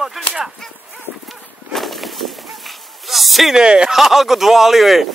Evo, drži ga! Sine, haha, god je.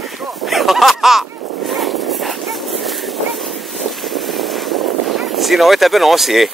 Sine, ovo tebe nosi, je.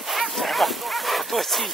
To je cilj.